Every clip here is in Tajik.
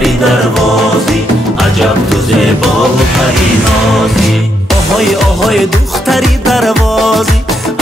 сари дарвозӣ аҷаб ту зебову паринозӣ оҳои оҳои духтари дарвозӣ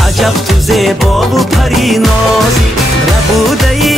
аҷаб ту зебову паринозӣ. Рабудаи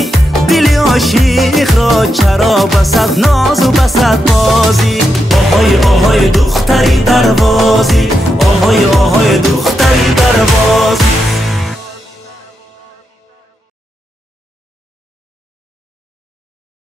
дили ошиқро чаро басад нозу басад бозӣ. Оҳои оҳои духтари дарвозӣ